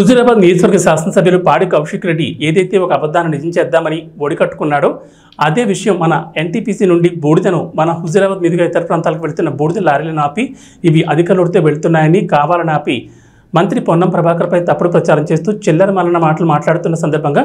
హుజూరాబాద్ నియోజకవర్గ శాసనసభ్యులు పాడి కౌశిక్ రెడ్డి ఏదైతే ఒక అబద్ధాన్ని నిజం చేద్దామని ఒడికట్టుకున్నాడో అదే విషయం మన ఎన్టీపీసీ నుండి బూడిదను మన హుజూరాబాద్ మీదుగా ఇతర ప్రాంతాలకు వెళ్తున్న బూడిద లారీలను ఆపి ఇవి అధిక లోటుతో వెళుతున్నాయని కావాలని ఆపి మంత్రి పొన్నం ప్రభాకర్పై తప్పుడు ప్రచారం చేస్తూ చిల్లర మలన మాటలు మాట్లాడుతున్న సందర్భంగా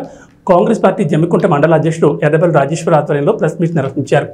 కాంగ్రెస్ పార్టీ జమ్మికుంట మండల అధ్యక్షుడు ఎర్రబెల్ రాజేశ్వర్ ఆధ్వర్యంలో ప్రెస్ మీట్ నిర్వహించారు.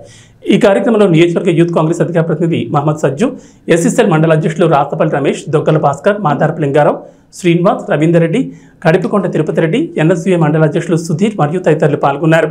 ఈ కార్యక్రమంలో నియోజకవర్గ యూత్ కాంగ్రెస్ అధికార ప్రతినిధి మహమ్మద్ సజ్జు ఎస్ఎస్ఎల్ మండల అధ్యక్షులు రాతపల్లి రమేష్ దొగ్గల భాస్కర్ మాదారపు లింగారావు శ్రీనివాస్ రవీందర్ రెడ్డి కడిపికొండ తిరుపతి రెడ్డి ఎన్ఎస్వీఏ మండల అధ్యక్షులు సుధీర్ మరియు తదితరులు పాల్గొన్నారు.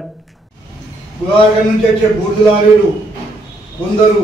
నుంచి వచ్చే బూర్దు కొందరు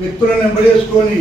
వ్యక్తులను వెంబడేసుకొని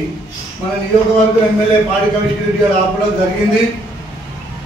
మన నియోజకవర్గం ఎమ్మెల్యే పాడి కవిష్కి రెడ్డి గారు ఆపడం జరిగింది.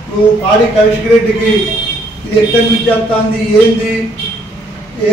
నువ్వు పాడి కవిష్కి రెడ్డికి ఇది ఎక్కడి నుంచి వస్తుంది ఏంది? ఏ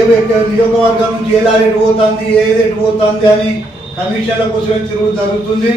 నియోజకవర్గం నుంచి ఏ లారీ ఎటు పోతుంది ఏది ఎటు పోతుంది అని కమిషన్ల కోసం తిరుగు జరుగుతుంది.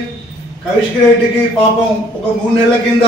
కవిష్కి రెడ్డికి పాపం ఒక మూడు నెలల కింద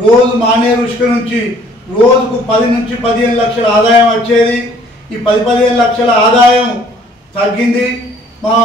రోజు మానేరు ఇసుక నుంచి రోజుకు పది నుంచి పదిహేను లక్షల ఆదాయం వచ్చేది. ఈ పది పదిహేను లక్షల ఆదాయం తగ్గింది. మా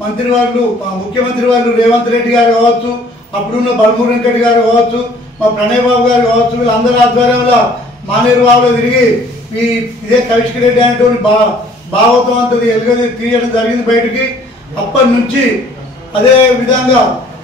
మంత్రి వాళ్ళు మా ముఖ్యమంత్రి వాళ్ళు రేవంత్ రెడ్డి గారు కావచ్చు అప్పుడున్న బల్మూర్ వెంకట్ గారు కావచ్చు మా ప్రణయ్ బాబు గారు కావచ్చు వీళ్ళందరి ఆధ్వర్యంలో మానేరు బాబులో తిరిగి ఈ ఇదే కవిష్కి రెడ్డి అనేటువంటి బా భాగవతం అంతది ఎలుగది తీయడం జరిగింది బయటికి. అప్పటి నుంచి అదే విధంగా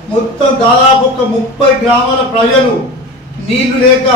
మొత్తం దాదాపు ఒక ముప్పై గ్రామాల ప్రజలు నీళ్ళు లేక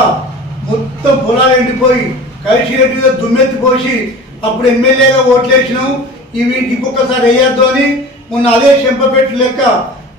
మొత్తం పొలాలు ఎండిపోయి కలిసి రెడ్డి మీద దుమ్మెత్తి పోసి అప్పుడు ఎమ్మెల్యేగా ఓట్లేసినాం. ఇవి ఇంకొకసారి వేయద్దు అని మొన్న అదే చెంపపెట్టు లెక్క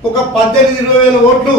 ఒక పద్దెనిమిది ఇరవై వేల ఓట్లు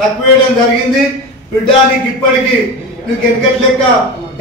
తక్కువ వేయడం జరిగింది. బిడ్డ నీకు ఇప్పటికీ నీకు ఎన్నికట్ లెక్క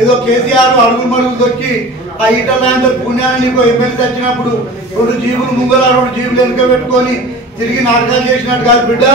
ఏదో కేసీఆర్ అడుగులు మడుగులు దొక్కి ఆ ఈటల పుణ్యాన్ని నీకు ఎమ్మెల్యే తెచ్చినప్పుడు రెండు జీబులు ముంగల రెండు జీబులు వెనుక పెట్టుకొని తిరిగి నాటకాలు చేసినట్టు కాదు బిడ్డ.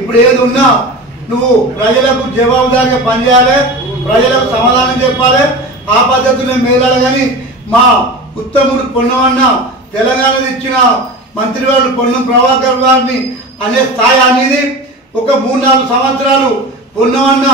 ఇప్పుడు ఏది ఉన్నా నువ్వు ప్రజలకు జవాబుదారిగా పనిచేయాలి ప్రజలకు సమాధానం చెప్పాలి. ఆ పద్ధతిలో మేలాలి కానీ మా ఉత్తముడు పొన్నమన్న తెలంగాణ ఇచ్చిన మంత్రి వాళ్ళు పొన్నం ప్రభాకర్ గారిని అనే స్థాయి అనేది ఒక మూడు నాలుగు సంవత్సరాలు పొన్నమన్న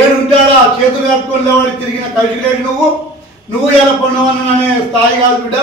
ఏడుంటాడా చేతులు కట్టుకుని లేవాడి తిరిగిన కౌశిక్ నువ్వు. నువ్వు ఎలా పొన్నమన్న అనే స్థాయి కాదు బిడ్డ.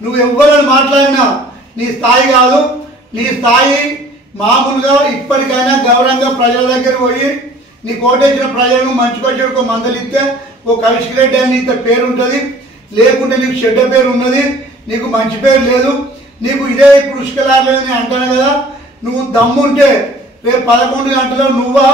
నువ్వు ఎవరైనా మాట్లాడినా నీ స్థాయి కాదు. నీ స్థాయి మామూలుగా ఇప్పటికైనా గౌరవంగా ప్రజల దగ్గర పోయి నీ కోటేసిన ప్రజలను మంచుకొచ్చేడుకో మందలిస్తే ఓ కవిష్కి రెడ్డి అని ఇంత పేరు ఉంటుంది లేకుంటే నీకు చెడ్డ పేరు ఉన్నది. నీకు మంచి పేరు లేదు. నీకు ఇదే ఇప్పుడు ఉష్కలారలేదని అంటాను కదా. నువ్వు దమ్ముంటే రేపు పదకొండు గంటలో నువ్వా?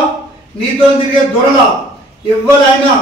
నీతో తిరిగే దొరల? ఎవరైనా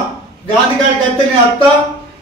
గాంధీ గారికి అయితే నీ అత్త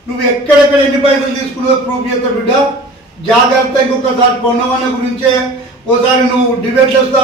నువ్వు ఎక్కడెక్కడ ఎన్ని పైసలు తీసుకున్నావు ప్రూఫ్ చేస్తా బిడ్డ. జాగ్రత్త ఇంకొకసారి పొన్నమన్న గురించే ఓసారి నువ్వు డిబేట్ చేస్తా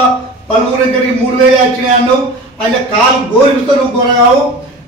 పలువురు ఇక్కడికి మూడు వేలు వచ్చినాయి అన్నావు. ఆయన కాలు గోరిపిస్తా నువ్వు గొరగావు.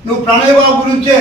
నువ్వు ప్రణయ్ బాబు గురించే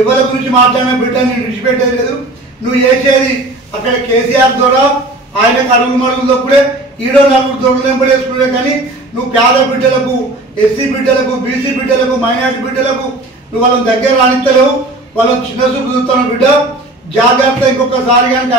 ఎవరి గురించి మాట్లాడిన బిడ్డ నేను విడిచిపెట్టేది లేదు. నువ్వు చేసేది అక్కడ కేసీఆర్ ద్వారా ఆయనకు అడుగు మడుగు తప్పుడే ఈడో నలుగురు దొంగలు వెంబడేసుకునే కానీ నువ్వు పేద బిడ్డలకు ఎస్సీ బిడ్డలకు బీసీ బిడ్డలకు మైనార్టీ బిడ్డలకు నువ్వు వాళ్ళని దగ్గర రాణించలేవు. వాళ్ళని చిన్న చూపు చూస్తాను బిడ్డ. జాగ్రత్త ఇంకొకసారి కనుక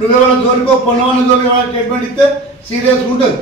నువ్వెవరైనా జోలికో పొన్నవన్న జోలికి ఏమైనా ట్రీట్మెంట్ ఇస్తే సీరియస్గా ఉంటుంది